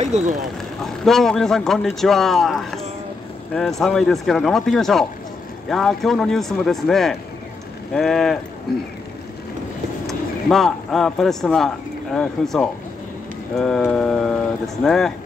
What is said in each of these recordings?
はいどうぞ。どうも皆さんこんにちは、えー、寒いですけど頑張っていきましょう。いや今日のニュースもですね、えー、まあパレスチナ、えー、紛争、えー、ですね。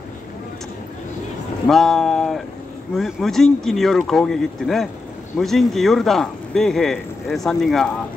まあ無人機による攻撃ってね無人機ヨルダン米兵3人が、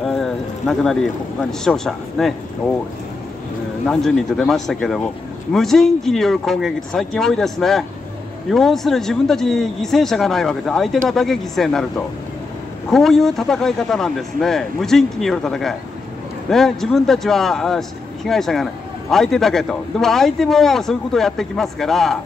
えー、亡くなり他に死傷者ね何十人と出ましたけれども無人機による攻撃って最近多いですね。要するに自分たちに犠牲者がないわけで相手がだけ犠牲になると。こういう戦い方なんですね。無人機による戦い、ね、自分たちは被害者がない。相手だけと。でも相手もそういうことをやってきますから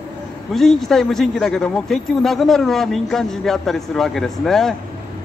無人機対無人機だけども結局亡くなるのは民間人であったりするわけですね、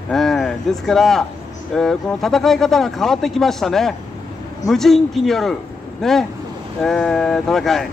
えー、ですから、えー、この戦い方が変わってきましたね。無人機によるね。えー、戦い、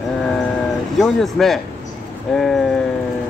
えー、非常にですね、え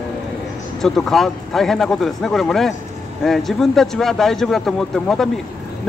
ー、ちょっとか大変なことですね、これもね、え自分たちは大丈夫だと思ってまた、ね、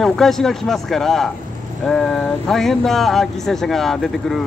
お返しが来ますから、え大変な犠牲者が出てくる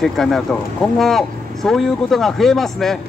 結果になると、今後、そういうことが増えますね、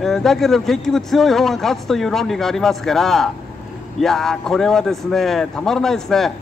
えだけど結局、強い方が勝つという論理がありますから、いやこれはですねたまらないですね、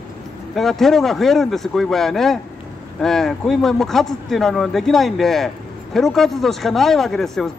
だからテロが増えるんです、こういう場合はね。えー、こういうもも勝つっていうのはできないんでテロ活動しかないわけですよ。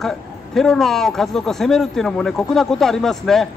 テロの活動家攻めるっていうのもね酷なことありますね。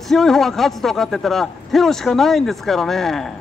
強い方が勝つとかって言ったらテロしかないんですからね。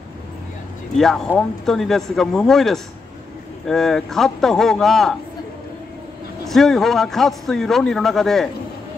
いや本当にですがむごいです、えー、勝った方が強い方が勝つという論理の中で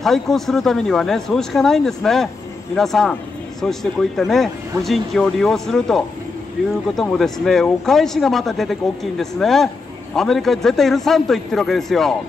対抗するためにはねそうしかないんですね。皆さんそしてこういったね無人機を利用すると。いうこともですねお返しがまた出て大きいんですね。アメリカ絶対許さんと言ってるわけですよ。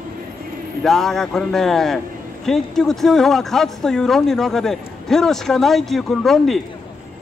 だがこれね結局強い方が勝つという論理の中でテロしかないというこの論理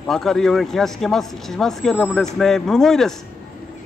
分かるような気がしますしますけれどもですねむごいです。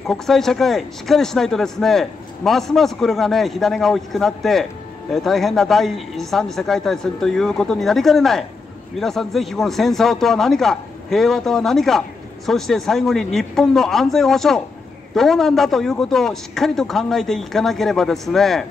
国際社会しっかりしないとですねますますこれがね火種が大きくなって、え大変な第3次世界大戦ということになりかねない。皆さんぜひこの戦争とは何か平和とは何かそして最後に日本の安全保障どうなんだということをしっかりと考えていかなければですね、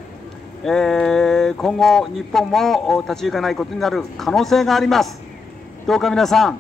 えー、今後日本も立ち行かないことになる可能性があります。どうか皆さん、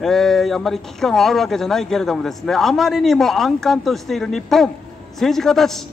えー、あんまり危機感はあるわけじゃないけれどもですねあまりにも安閑としている日本政治家たち、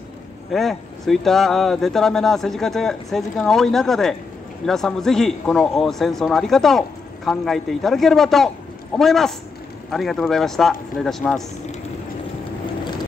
えー、そういったでたらめな政治家政治家が多い中で皆さんもぜひこの戦争の在り方を考えていただければと思います。ありがとうございました。失礼いたします。